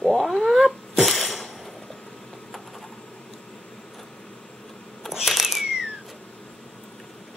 What?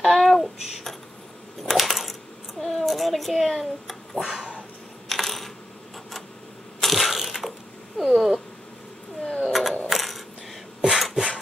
Ouch. Oh, not again. oof, oof.